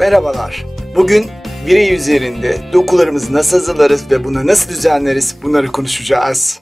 Merhabalar. Bugün birey üzerinde dokularımızı nasıl hazırlarız ve bunu nasıl düzenleriz bunları konuşacağız.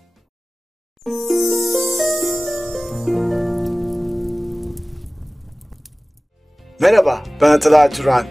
Merhaba, ben Atalay Turan.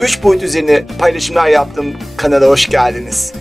3 boyut üzerine paylaşımlar yaptığım kanala hoş geldiniz.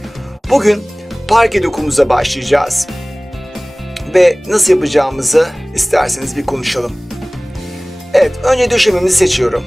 Bugün parke dokumuza başlayacağız. Ve nasıl yapacağımızı isterseniz bir konuşalım. Evet, önce döşememi seçiyorum.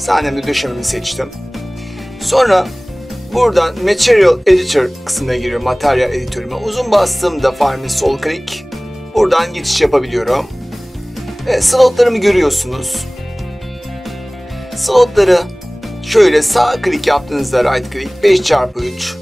Sahnemde döşememi seçtim. Sonra buradan Material Editor kısmına giriyorum, materyal editörüme. Uzun bastığımda Farm'in sol klik, buradan geçiş yapabiliyorum. Evet, slotlarımı görüyorsunuz. Slotları şöyle sağ klik yaptığınızda right click 5x3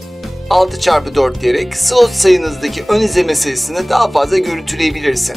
6x4 diyerek slot sayınızdaki ön izleme sayısını daha fazla görüntüleyebilirsin.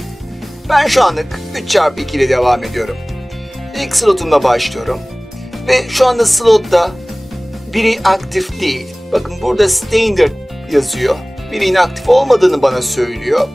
Ben şu anlık 3x2 ile devam ediyorum. İlk slotumla başlıyorum. Ve şu anda slotta biri aktif değil. Bakın burada standard yazıyor. Biri inaktif olmadığını bana söylüyor.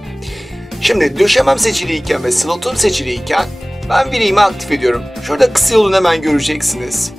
Şimdi döşemem seçiliyken ve slotum seçiliyken ben bileğimi aktif ediyorum. Şurada kısa yolunu hemen göreceksiniz.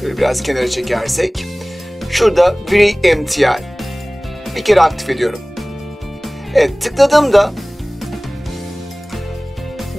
Şöyle biraz kenara çekersek. Şurada Vray MTL. Bir kere aktif ediyorum. Evet tıkladığımda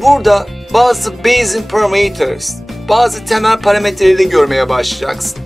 burada bazı basic parameters, bazı temel parametreleri görmeye başlayacaksın.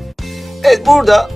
Evet burada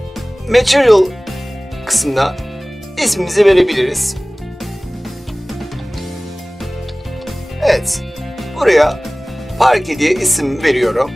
material kısmına ismimizi verebiliriz. Evet. Buraya parke diye isim veriyorum.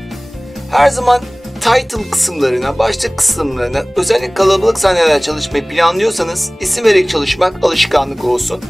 Her zaman title kısımlarına, başlık kısımlarına özellikle kalabalık sahneler çalışmayı planlıyorsanız isim vererek çalışmak alışkanlık olsun.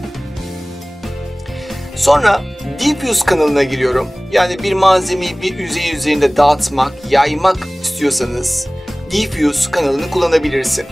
Sonra diffuse kanalına giriyorum. Yani bir malzemeyi bir yüzey üzerinde dağıtmak, yaymak istiyorsanız diffuse kanalını kullanabilirsin.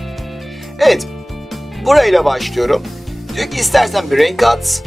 Evet, burayla başlıyorum. Diyor ki istersen bir renk at,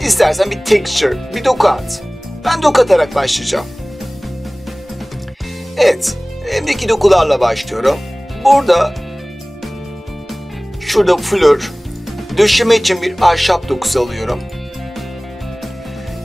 istersen bir texture, bir doku at. Ben doku atarak başlayacağım. Evet, elimdeki dokularla başlıyorum. Burada şurada flör, döşeme için bir ahşap dokusu alıyorum.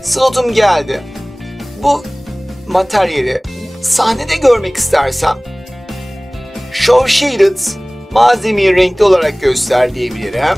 Slotum geldi. Bu materyali sahnede görmek istersem Show Shaded malzemeyi renkli olarak göster diyebilirim.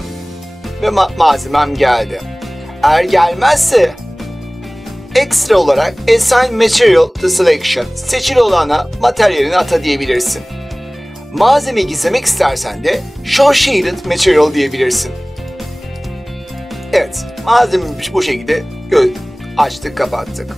Ve ma- malzemem geldi. Eğer gelmezse ekstra olarak Assign Material to Selection seçili olana materyalini ata diyebilirsin. Malzeme gizlemek istersen de Show Shaded Material diyebilirsin. Evet, malzememiz bu şekilde açtık kapattık.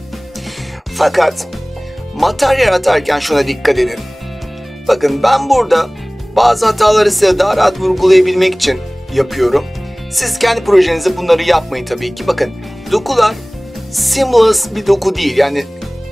Fakat materyal atarken şuna dikkat edin. Bakın ben burada bazı hataları size daha rahat vurgulayabilmek için yapıyorum. Siz kendi projenizde bunları yapmayın tabii ki. Bakın dokular seamless bir doku değil. Yani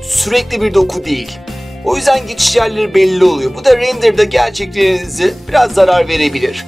sürekli bir doku değil. O yüzden geçiş yerleri belli oluyor. Bu da renderda gerçekliğinizi biraz zarar verebilir.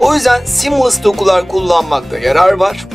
O yüzden seamless dokular kullanmakta yarar var.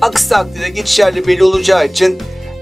Aksi takdirde geçiş yerleri belli olacağı için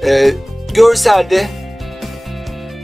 e, görselde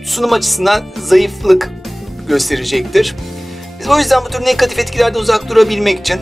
sunum açısından zayıflık gösterecektir. O yüzden bu tür negatif etkilerden uzak durabilmek için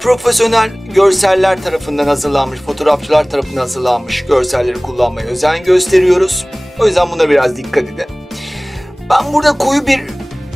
profesyonel görseller tarafından hazırlanmış, fotoğrafçılar tarafından hazırlanmış görselleri kullanmaya özen gösteriyoruz. O yüzden buna biraz dikkat edin. Ben burada koyu bir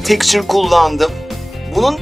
texture kullandım. Bunun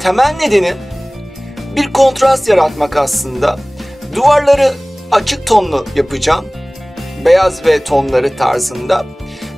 temel nedeni bir kontrast yaratmak aslında. Duvarları açık tonlu yapacağım. Beyaz ve tonları tarzında.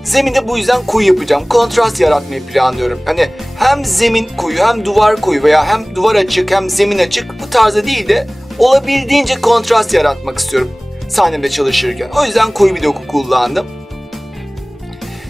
Zeminde bu yüzden koyu yapacağım. Kontrast yaratmayı planlıyorum. Hani hem zemin koyu hem duvar koyu veya hem duvar açık hem zemin açık bu tarzda değil de olabildiğince kontrast yaratmak istiyorum sahnemde çalışırken. O yüzden koyu bir doku kullandım.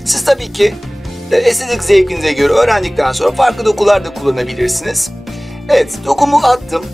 Siz tabii ki e, estetik zevkinize göre öğrendikten sonra farklı dokular da kullanabilirsiniz. Evet dokumu attım.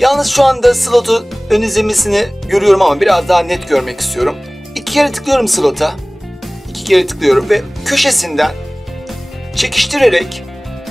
Yalnız şu anda slotu ön izlemesini görüyorum ama biraz daha net görmek istiyorum. İki kere tıklıyorum slota iki kere tıklıyorum ve köşesinden çekiştirerek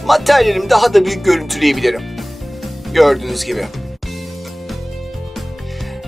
materyalimi daha da büyük görüntüleyebilirim. Gördüğünüz gibi.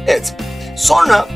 Evet. Sonra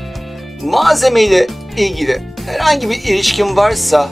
malzeme ile ilgili herhangi bir ilişkin varsa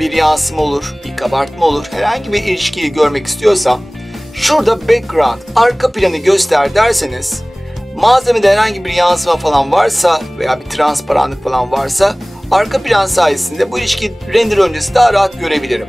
bir yansıma olur, bir kabartma olur. Herhangi bir ilişkiyi görmek istiyorsam şurada background, arka planı göster derseniz malzemede herhangi bir yansıma falan varsa veya bir transparanlık falan varsa arka plan sayesinde bu ilişki render öncesi daha rahat görebilirim.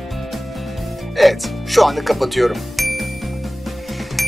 Evet, şu anda kapatıyorum.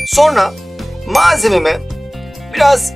Sonra malzememe biraz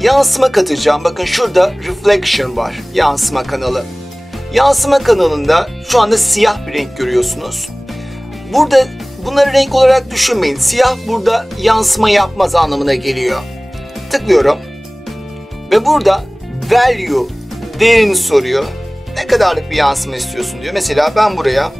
yansıma katacağım. Bakın şurada reflection var, yansıma kanalı. Yansıma kanalında şu anda siyah bir renk görüyorsunuz. Burada bunları renk olarak düşünmeyin. Siyah burada yansıma yapmaz anlamına geliyor. Tıklıyorum. Ve burada value değerini soruyor. Ne kadarlık bir yansıma istiyorsun diyor. Mesela ben buraya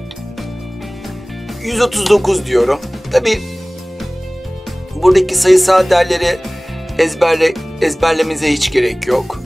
139 diyorum. Tabi buradaki sayısal değerleri ezberle, ezberlemenize hiç gerek yok.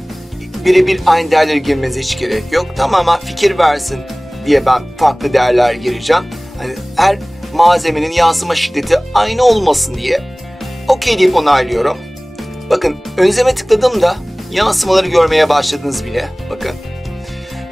Birebir aynı değerleri girmenize hiç gerek yok. Tamamen fikir versin diye ben farklı değerler gireceğim. Hani her malzemenin yansıma şiddeti aynı olmasın diye. OK deyip onaylıyorum. Bakın ön izleme tıkladığımda yansımaları görmeye başladınız bile. Bakın.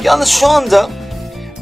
Yalnız şu anda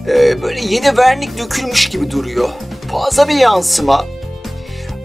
e, böyle yeni vernik dökülmüş gibi duruyor. Fazla bir yansıma.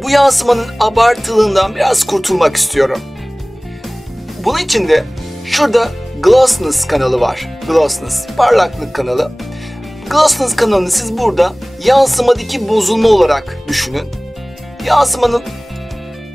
Bu yansımanın abartılığından biraz kurtulmak istiyorum. Bunun için de şurada Glossness kanalı var. Glossness, parlaklık kanalı. Glossness kanalını siz burada yansımadaki bozulma olarak düşünün. Yansımanın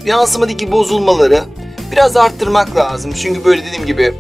yansımadaki bozulmaları biraz arttırmak lazım. Çünkü böyle dediğim gibi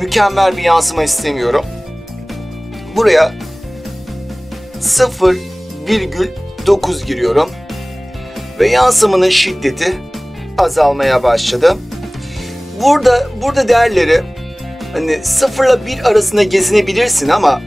mükemmel bir yansıma istemiyorum. Buraya 0,9 giriyorum. Ve yansımanın şiddeti azalmaya başladı. Burada burada değerleri hani 0 ile 1 arasında gezinebilirsin ama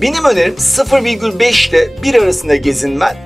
benim önerim 0,5 ile 1 arasında gezinmen.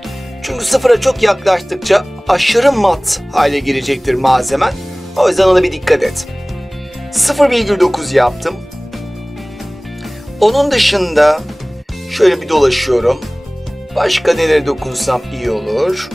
Çünkü sıfıra çok yaklaştıkça aşırı mat hale gelecektir malzemen. O yüzden ona bir dikkat et. 0,9 yaptım. Onun dışında şöyle bir dolaşıyorum. Başka nelere dokunsam iyi olur.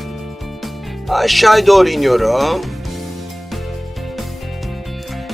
Aşağı doğru iniyorum.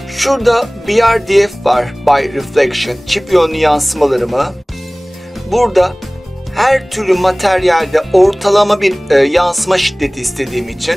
Şurada BRDF var by Reflection. Çip yönlü yansımalarımı. Burada her türlü materyalde ortalama bir e, yansıma şiddeti istediğim için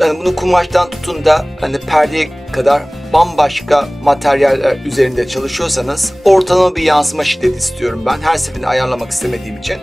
yani bunu kumaştan tutun da hani perdeye kadar bambaşka materyaller üzerinde çalışıyorsanız ortalama bir yansıma şiddeti istiyorum ben. Her seferinde ayarlamak istemediğim için.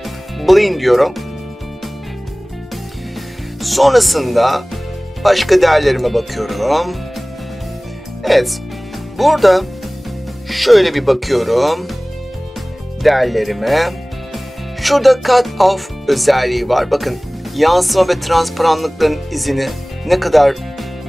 Blend diyorum. Sonrasında başka değerlerime bakıyorum. Evet. Burada şöyle bir bakıyorum değerlerime. Şurada cut off özelliği var. Bakın yansıma ve transparanlıkların izini ne kadar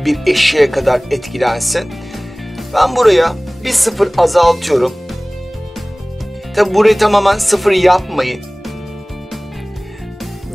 bir eşiğe kadar etkilensin. Ben buraya bir sıfır azaltıyorum. Tabi burayı tamamen sıfır yapmayın.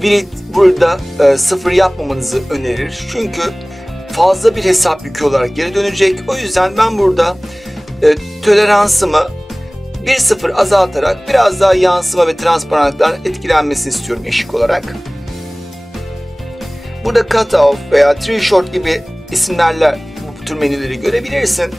Bir burada e, sıfır yapmamanızı önerir. Çünkü fazla bir hesap yükü olarak geri dönecek. O yüzden ben burada e, toleransımı 1-0 azaltarak biraz daha yansıma ve transparanlıklar etkilenmesini istiyorum eşik olarak. Burada cut off veya tree short gibi isimlerle bu tür menüleri görebilirsin.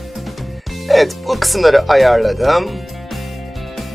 Evet bu kısımları ayarladım.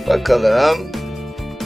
Bakalım.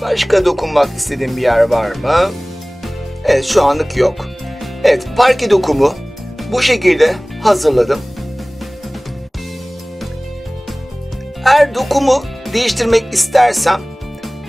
Başka dokunmak istediğim bir yer var mı? Evet şu anlık yok. Evet parke dokumu bu şekilde hazırladım. Eğer dokumu değiştirmek istersem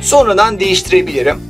sonradan değiştirebilirim.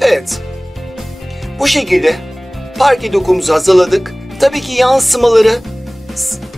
Evet. Bu şekilde parke dokumuzu hazırladık. Tabii ki yansımaları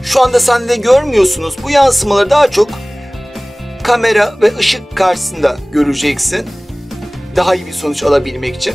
şu anda sahnede görmüyorsunuz. Bu yansımaları daha çok kamera ve ışık karşısında göreceksin. Daha iyi bir sonuç alabilmek için.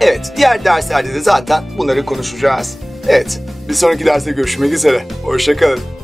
Evet, diğer derslerde de zaten bunları konuşacağız. Evet, bir sonraki derste görüşmek üzere. Hoşçakalın.